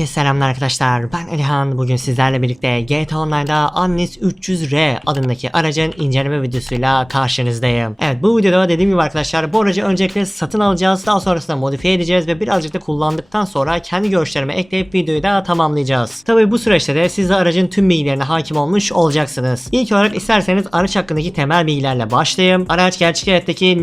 Herkese selamlar arkadaşlar. Ben Elihan. Bugün sizlerle birlikte GTA Online'da Annis 300R adındaki aracın inceleme videosuyla karşınızdayım. Evet bu videoda dediğim gibi arkadaşlar bu aracı öncelikle satın alacağız. Daha sonrasında modifiye edeceğiz ve birazcık da kullandıktan sonra kendi görüşlerime ekleyip videoyu da tamamlayacağız. Tabi bu süreçte de siz de aracın tüm bilgilerine hakim olmuş olacaksınız. İlk olarak isterseniz araç hakkındaki temel bilgilerle başlayayım. Araç gerçek hayattaki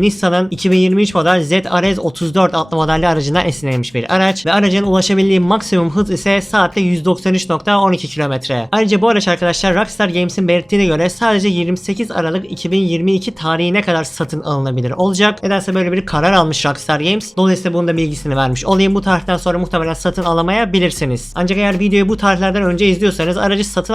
Nissan'ın 2023 model ZRS 34 adlı modelli aracından esinlenmiş bir araç ve aracın ulaşabildiği maksimum hız ise saatte 193.12 km. Ayrıca bu araç arkadaşlar Rockstar Games'in belirttiğine göre sadece 28 Aralık 2022 tarihine kadar satın alınabilir olacak. Nedense böyle bir karar almış Rockstar Games. Dolayısıyla bunun da bilgisini vermiş olayım. Bu tarihten sonra muhtemelen satın alamayabilirsiniz. Ancak eğer videoyu bu tarihlerden önce izliyorsanız aracı satın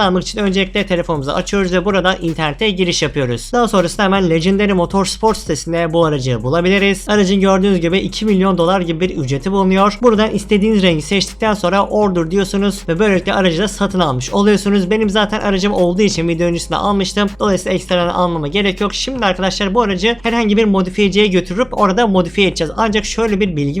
almak için öncelikle telefonumuzu açıyoruz ve burada internete giriş yapıyoruz. Daha sonrasında hemen Legendary Motorsport sitesinde bu aracı bulabiliriz. Aracın gördüğünüz gibi 2 milyon dolar gibi bir ücreti bulunuyor. Buradan istediğiniz rengi seçtikten sonra order diyorsunuz ve böylelikle aracı da satın almış oluyorsunuz. Benim zaten aracım olduğu için video öncesinde almıştım. Dolayısıyla ekstradan almama gerek yok. Şimdi arkadaşlar bu aracı herhangi bir modifiyeciye götürüp orada modifiye edeceğiz. Ancak şöyle bir bilgi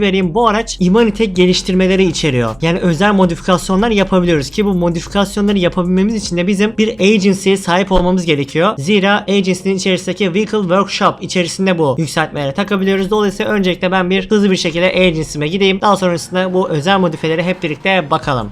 vereyim. Bu araç Imanitek geliştirmeleri içeriyor. Yani özel modifikasyonlar yapabiliyoruz ki bu modifikasyonları yapabilmemiz için de bizim bir agency'ye sahip olmamız gerekiyor. Zira agency'nin içerisindeki Vehicle Workshop içerisinde bu yükseltmelere takabiliyoruz. Dolayısıyla öncelikle ben bir hızlı bir şekilde agency'me gideyim. Daha sonrasında bu özel modifiyeleri hep birlikte bakalım.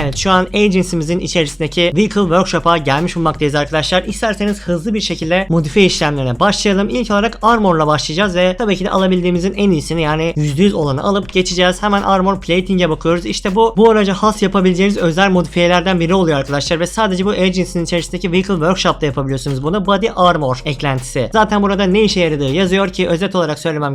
Evet şu an agency'mizin içerisindeki Vehicle Workshop'a gelmiş bulunmaktayız arkadaşlar. İsterseniz hızlı bir şekilde modifiye işlemlerine başlayalım. İlk olarak Armor'la başlayacağız ve tabii ki de alabildiğimizin en iyisini yani %100 olanı alıp geçeceğiz. Hemen Armor Plating'e bakıyoruz. İşte bu bu araca has yapabileceğiniz özel modifiyelerden biri oluyor arkadaşlar ve sadece bu agency'nin içerisindeki Vehicle Workshop'ta yapabiliyorsunuz bunu. Body Armor eklentisi. Zaten burada ne işe yaradığı yazıyor ki özet olarak söylemem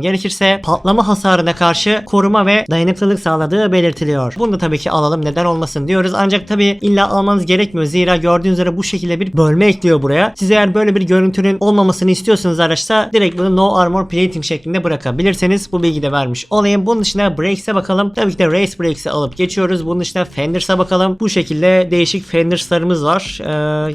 gerekirse patlama hasarına karşı koruma ve dayanıklılık sağladığı belirtiliyor. Bunu da tabii ki alalım neden olmasın diyoruz. Ancak tabii illa almanız gerekmiyor. Zira gördüğünüz üzere bu şekilde bir bölme ekliyor buraya. Siz eğer böyle bir görüntünün olmamasını istiyorsanız araçta direkt bunu no armor plating şeklinde bırakabilirseniz bu bilgi de vermiş olayım. Bunun dışında brakes'e bakalım. Tabii ki de race brakes'i alıp geçiyoruz. Bunun dışında fenders'a bakalım. Bu şekilde değişik fenders'larımız var. Ee,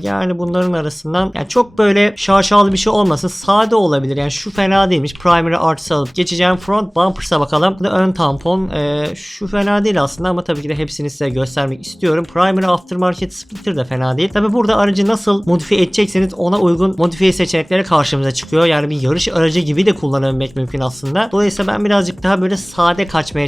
yani bunların arasından yani çok böyle şaşalı bir şey olmasın. Sade olabilir. Yani şu fena değilmiş. Primary arts'ı alıp geçeceğim. Front bumpers'a bakalım. Bu da ön tampon. Ee, şu fena değil aslında ama tabii ki de hepsini size göstermek istiyorum. Primary aftermarket splitter de fena değil. Tabii burada aracı nasıl modifiye edecekseniz ona uygun modifiye seçenekleri karşımıza çıkıyor. Yani bir yarış aracı gibi de kullanabilmek mümkün aslında. Dolayısıyla ben birazcık daha böyle sade kaçmaya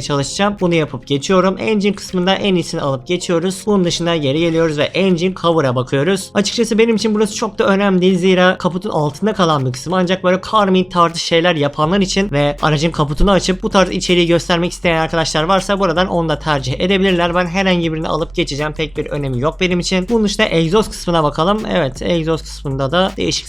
çalışacağım. Bunu yapıp geçiyorum. Engine kısmında en iyisini alıp geçiyoruz. Bunun dışında geri geliyoruz ve engine cover'a bakıyoruz. Açıkçası benim için burası çok da önemli değil. Zira kaputun altında kalan bir kısım. Ancak böyle carmine tarzı şeyler yapanlar için ve aracın kaputunu açıp bu tarz içeriği göstermek isteyen arkadaşlar varsa buradan onu da tercih edebilirler. Ben herhangi birini alıp geçeceğim. Pek bir önemi yok benim için. Bunun dışında egzoz kısmına bakalım. Evet egzoz kısmında da değişik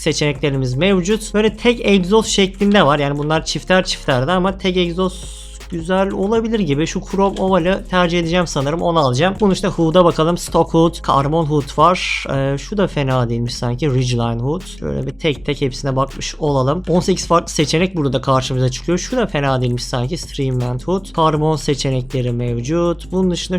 seçeneklerimiz mevcut. Böyle tek egzoz şeklinde var. Yani bunlar çifter çiftlerde ama tek egzoz güzel olabilir gibi. Şu Chrome Oval'ı tercih edeceğim sanırım. Onu alacağım. Bunun işte Hood'a bakalım. Stock Hood, Carbon Hood var. Ee, şu da fena değilmiş sanki. Ridgeline Hood. Şöyle bir tek tek hepsine bakmış olalım. 18 farklı seçenek burada da karşımıza çıkıyor. Şu da fena değilmiş sanki. Streamland Hood. Karbon seçenekleri mevcut. Bunun dışında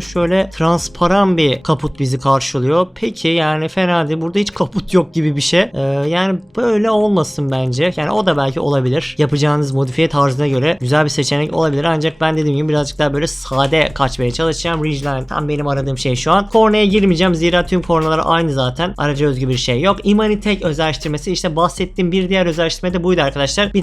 şöyle transparan bir kaput bizi karşılıyor. Peki yani fena değil. Burada hiç kaput yok gibi bir şey. Ee, yani böyle olmasın bence. Yani o da belki olabilir. Yapacağınız modifiye tarzına göre güzel bir seçenek olabilir. Ancak ben dediğim gibi birazcık daha böyle sade kaçmaya çalışacağım. Ridgeline tam benim aradığım şey şu an. Kornaya girmeyeceğim. Zira tüm kornalar aynı zaten. Araca özgü bir şey yok. Imani tek özelleştirmesi işte bahsettiğim bir diğer özelleştirme de buydu arkadaşlar. Bir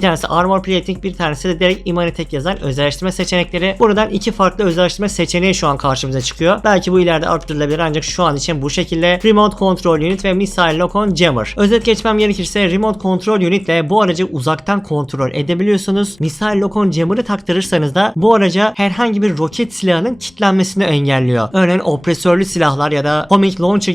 tanesi Armor Plating bir tanesi de direkt Imani tek yazan özelleştirme seçenekleri. Buradan iki farklı özelleştirme seçeneği şu an karşımıza çıkıyor. Belki bu ileride arttırılabilir ancak şu an için bu şekilde Remote Control Unit ve Missile Lock on Jammer. Özet geçmem gerekirse Remote Control Unit ile bu aracı uzaktan kontrol edebiliyorsunuz. Missile Lock on Jammer'ı taktırırsanız da bu araca herhangi bir roket silahının kilitlenmesini engelliyor. Örneğin opresörlü silahlar ya da Comic Launcher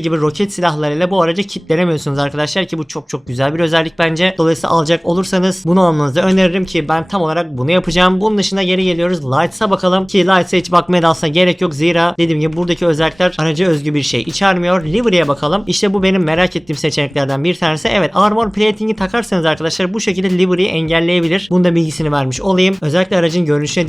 gibi roket silahlarıyla bu aracı kilitlenemiyorsunuz arkadaşlar ki bu çok çok güzel bir özellik bence. Dolayısıyla alacak olursanız bunu almanızı öneririm ki ben tam olarak bunu yapacağım. Bunun dışında geri geliyoruz. Lights'a bakalım ki Lights'a hiç bakmaya da aslında gerek yok. Zira dediğim gibi buradaki özellikler araca özgü bir şey içermiyor. Livery'e bakalım. İşte bu benim merak ettiğim seçeneklerden bir tanesi. Evet Armor Plating'i takarsanız arkadaşlar bu şekilde Livery'i engelleyebilir. Bunun da bilgisini vermiş olayım. Özellikle aracın görünüşüne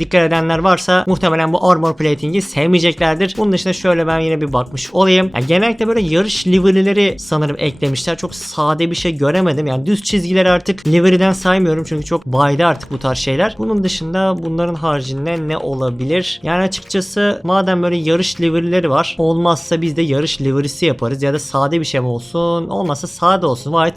dikkat dikkat edenler varsa muhtemelen bu armor plating'i sevmeyeceklerdir. Bunun dışında şöyle ben yine bir bakmış olayım. Yani genellikle böyle yarış livery'leri sanırım eklemişler. Çok sade bir şey göremedim. Yani düz çizgileri artık livery'den saymıyorum çünkü çok baydı artık bu tarz şeyler. Bunun dışında bunların haricinde ne olabilir? Yani açıkçası madem böyle yarış livery'leri var olmazsa biz de yarış livery'si yaparız ya da sade bir şey mi olsun? Olmazsa sade olsun. White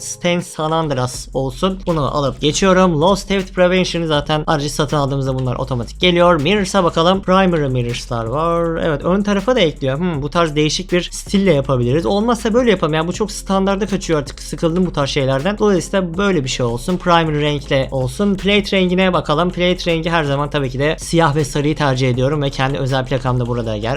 Stain San Andreas olsun. Bunu alıp geçiyorum. Lost Theft Prevention'ı zaten aracı satın aldığımızda bunlar otomatik geliyor. Mirrors'a bakalım. Primary Mirrors'lar var. Evet ön tarafa da ekliyor. Hmm, bu tarz değişik bir stille yapabiliriz. Olmazsa böyle yapalım. Yani bu çok standarda kaçıyor artık. Sıkıldım bu tarz şeylerden. Dolayısıyla böyle bir şey olsun. Primary renkle olsun. Plate rengine bakalım. Plate rengi her zaman tabii ki de siyah ve sarıyı tercih ediyorum ve kendi özel plakam da burada yer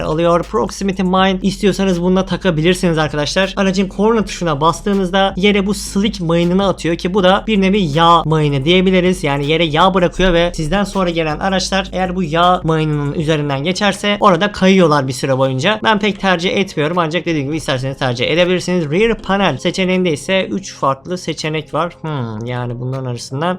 alıyor. Proximity Mine istiyorsanız bununla takabilirsiniz arkadaşlar. Aracın korna tuşuna bastığınızda yere bu slick mayınını atıyor ki bu da bir nevi yağ mayını diyebiliriz. Yani yere yağ bırakıyor ve sizden sonra gelen araçlar eğer bu yağ mayınının üzerinden geçerse orada kayıyorlar bir süre boyunca. Ben pek tercih etmiyorum ancak dediğim gibi isterseniz tercih edebilirsiniz. Rear panel seçeneğinde ise 3 farklı seçenek var. Hmm, yani bunların arasından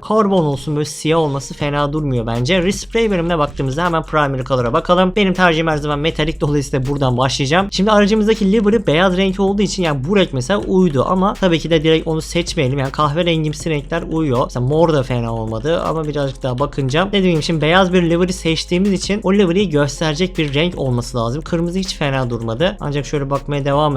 karbon olsun böyle siyah olması fena durmuyor bence. Respray bölümüne baktığımızda hemen primary color'a bakalım. Benim tercihim her zaman metalik dolayısıyla buradan başlayacağım. Şimdi aracımızdaki livery beyaz renk olduğu için yani bu renk mesela uydu ama tabii ki de direkt onu seçmeyelim. Yani kahverengimsi renkler uyuyor. Mesela mor da fena olmadı ama birazcık daha bakınca dediğim gibi şimdi beyaz bir livery seçtiğimiz için o livery'yi gösterecek bir renk olması lazım. Kırmızı hiç fena durmadı. Ancak şöyle bakmaya devam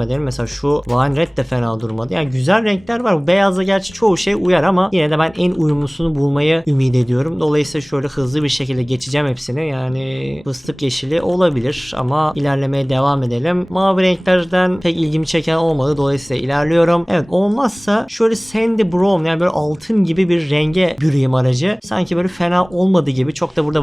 edelim. Mesela şu wine red de fena durmadı. Yani güzel renkler var. Beyazla gerçi çoğu şey uyar ama yine de ben en uyumlusunu bulmayı ümit ediyorum. Dolayısıyla şöyle hızlı bir şekilde geçeceğim hepsini. Yani fıstık yeşili olabilir ama ilerlemeye devam edelim. Mavi renklerden pek ilgimi çeken olmadı. Dolayısıyla ilerliyorum. Evet olmazsa şöyle sandy brown yani böyle altın gibi bir renge bürüyeyim aracı. Sanki böyle fena olmadı gibi. Çok da burada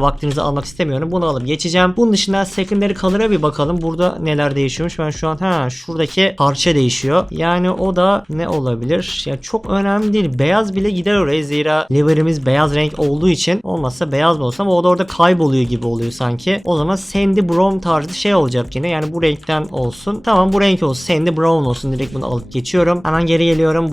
vaktinizi almak istemiyorum. Bunu alıp geçeceğim. Bunun dışında secondary color'a bir bakalım. Burada neler değişiyormuş. Ben şu an ha şuradaki parça değişiyor. Yani o da ne olabilir? Ya çok önemli değil. Beyaz bile gider oraya. Zira liverimiz beyaz renk olduğu için olmazsa beyaz mı olsa ama o da orada kayboluyor gibi oluyor sanki. O zaman sandy brown tarzı şey olacak yine. Yani bu renkten olsun. Tamam bu renk olsun. Sandy brown olsun. Direkt bunu alıp geçiyorum. Hemen geri geliyorum.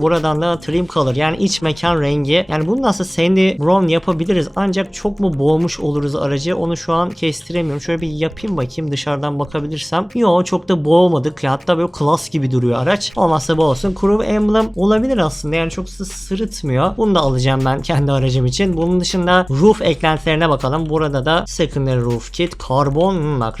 Buradan da trim color yani iç mekan rengi. Yani bunu nasıl sandy brown yapabiliriz. Ancak çok mu boğmuş oluruz aracı. Onu şu an kestiremiyorum. Şöyle bir yapayım bakayım dışarıdan bakabilirsem. Yo çok da boğmadık. Hatta böyle klas gibi duruyor araç. Olmazsa bu olsun. Crew emblem olabilir aslında. Yani çok sı- sırıtmıyor. Bunu da alacağım ben kendi aracım için. Bunun dışında roof eklentilerine bakalım. Burada da secondary roof kit. Karbon hmm, bak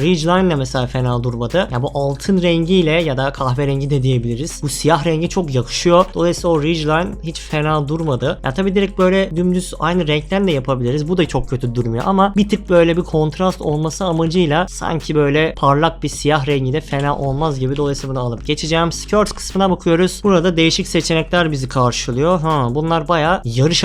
Ridgeline de mesela fena durmadı. Ya bu altın rengiyle ya da kahverengi de diyebiliriz. Bu siyah rengi çok yakışıyor. Dolayısıyla o Ridgeline hiç fena durmadı. Ya tabii direkt böyle dümdüz aynı renkten de yapabiliriz. Bu da çok kötü durmuyor ama bir tık böyle bir kontrast olması amacıyla sanki böyle parlak bir siyah rengi de fena olmaz gibi. Dolayısıyla bunu alıp geçeceğim. Skirt kısmına bakıyoruz. Burada değişik seçenekler bizi karşılıyor. Ha, bunlar bayağı yarış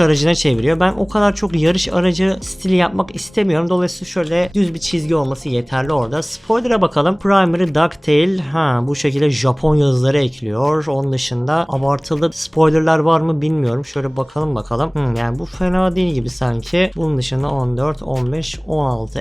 aracına çeviriyor. Ben o kadar çok yarış aracı stili yapmak istemiyorum. Dolayısıyla şöyle düz bir çizgi olması yeterli orada. Spoiler'a bakalım. Primary Ducktail. Ha bu şekilde Japon yazıları ekliyor. Onun dışında abartılı spoilerlar var mı bilmiyorum. Şöyle bakalım bakalım. Hmm, yani bu fena değil gibi sanki. Bunun dışında 14, 15, 16.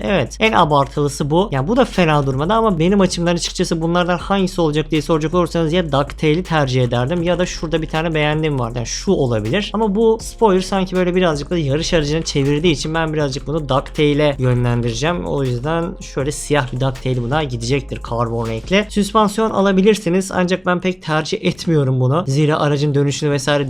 Evet. En abartılısı bu. Yani bu da fena durmadı ama benim açımdan açıkçası bunlardan hangisi olacak diye soracak olursanız ya Ducktail'i tercih ederdim ya da şurada bir tane beğendiğim var. Yani şu olabilir. Ama bu spoiler sanki böyle birazcık da yarış aracına çevirdiği için ben birazcık bunu Ducktail'e yönlendireceğim. O yüzden şöyle siyah bir Ducktail buna gidecektir karbon renkli. Süspansiyon alabilirsiniz ancak ben pek tercih etmiyorum bunu. Zira aracın dönüşünü vesaire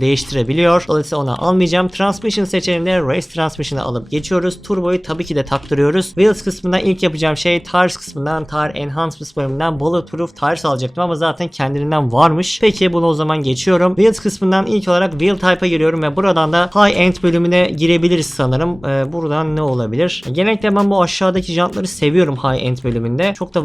değiştirebiliyor. Dolayısıyla onu almayacağım. Transmission seçeneğinde Race Transmission'ı alıp geçiyoruz. Turboyu tabii ki de taktırıyoruz. Wheels kısmından ilk yapacağım şey Tires kısmından Tire Enhancements bölümünden Bulletproof Tires alacaktım ama zaten kendiliğinden varmış. Peki bunu o zaman geçiyorum. Wheels kısmından ilk olarak Wheel Type'a giriyorum ve buradan da High End bölümüne girebiliriz sanırım. Ee, buradan ne olabilir? Genellikle ben bu aşağıdaki jantları seviyorum High End bölümünde. Çok da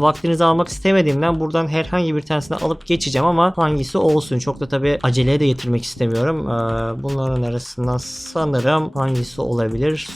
vaktinizi almak istemediğimden buradan herhangi bir tanesini alıp geçeceğim ama hangisi olsun. Çok da tabi aceleye de getirmek istemiyorum. Ee, bunların arasından sanırım hangisi olabilir?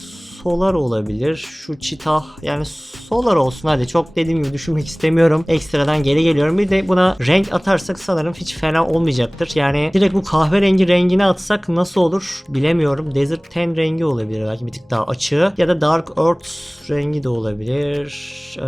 Solar olabilir. Şu çitah yani Solar olsun hadi. Çok dediğim gibi düşünmek istemiyorum. Ekstradan geri geliyorum. Bir de buna renk atarsak sanırım hiç fena olmayacaktır. Yani direkt bu kahverengi rengini atsak nasıl olur bilemiyorum. Desert Ten rengi olabilir belki bir tık daha açığı. Ya da Dark Earth rengi de olabilir. Ee,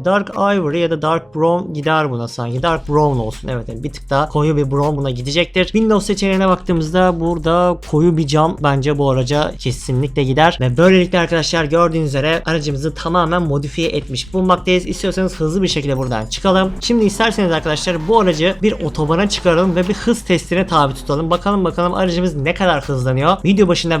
Dark Ivory ya da Dark Brown gider buna sanki. Dark Brown olsun. Evet yani bir tık daha koyu bir brown buna gidecektir. Windows seçeneğine baktığımızda burada koyu bir cam bence bu araca kesinlikle gider. Ve böylelikle arkadaşlar gördüğünüz üzere aracımızı tamamen modifiye etmiş bulunmaktayız. İstiyorsanız hızlı bir şekilde buradan çıkalım. Şimdi isterseniz arkadaşlar bu aracı bir otobana çıkaralım ve bir hız testine tabi tutalım. Bakalım bakalım aracımız ne kadar hızlanıyor. Video başında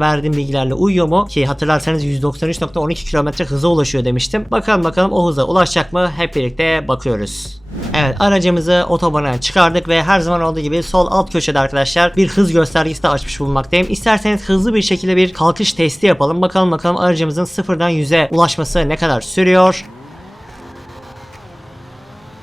verdiğim bilgilerle uyuyor mu? Ki hatırlarsanız 193.12 km hıza ulaşıyor demiştim. Bakalım bakalım o hıza ulaşacak mı? Hep birlikte bakıyoruz. Evet aracımızı otobana çıkardık ve her zaman olduğu gibi sol alt köşede arkadaşlar bir hız göstergesi de açmış bulunmaktayım. İsterseniz hızlı bir şekilde bir kalkış testi yapalım. Bakalım bakalım aracımızın sıfırdan 100'e ulaşması ne kadar sürüyor.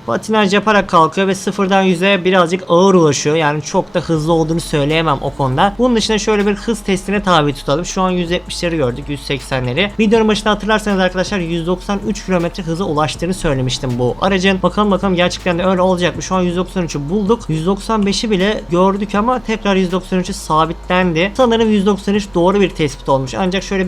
Patinaj yaparak kalkıyor ve sıfırdan 100'e birazcık ağır ulaşıyor. Yani çok da hızlı olduğunu söyleyemem o konuda. Bunun dışında şöyle bir hız testine tabi tutalım. Şu an 170'leri gördük, 180'leri. Videonun başında hatırlarsanız arkadaşlar 193 km hıza ulaştığını söylemiştim bu aracın. Bakalım bakalım gerçekten de öyle olacak mı? Şu an 193'ü bulduk. 195'i bile gördük ama tekrar 193'ü sabitlendi. Sanırım 193 doğru bir tespit olmuş. Ancak şöyle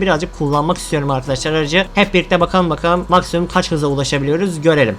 birazcık kullanmak istiyorum arkadaşlar aracı. Hep birlikte bakalım bakalım maksimum kaç hıza ulaşabiliyoruz görelim.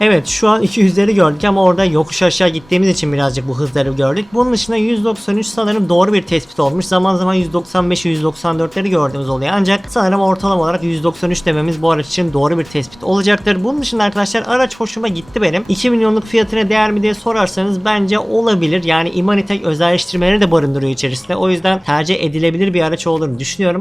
Evet şu an 200'leri gördük ama orada yokuş aşağı gittiğimiz için birazcık bu hızları gördük. Bunun dışında 193 sanırım doğru bir tespit olmuş. Zaman zaman 195 194'leri gördüğümüz oluyor. Ancak sanırım ortalama olarak 193 dememiz bu araç için doğru bir tespit olacaktır. Bunun dışında arkadaşlar araç hoşuma gitti benim. 2 milyonluk fiyatına değer mi diye sorarsanız bence olabilir. Yani Imanitek özelleştirmeleri de barındırıyor içerisinde. O yüzden tercih edilebilir bir araç olduğunu düşünüyorum.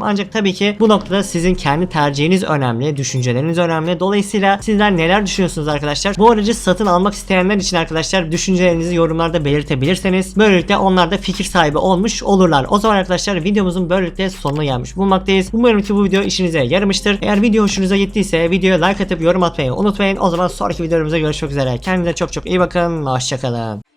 Ancak tabii ki bu noktada sizin kendi tercihiniz önemli, düşünceleriniz önemli. Dolayısıyla sizler neler düşünüyorsunuz arkadaşlar? Bu aracı satın almak isteyenler için arkadaşlar düşüncelerinizi yorumlarda belirtebilirseniz böylelikle onlar da fikir sahibi olmuş olurlar. O zaman arkadaşlar videomuzun böylelikle sonuna gelmiş bulunmaktayız. Umarım ki bu video işinize yaramıştır. Eğer video hoşunuza gittiyse videoya like atıp yorum atmayı unutmayın. O zaman sonraki videolarımızda görüşmek üzere. Kendinize çok çok iyi bakın. Hoşçakalın.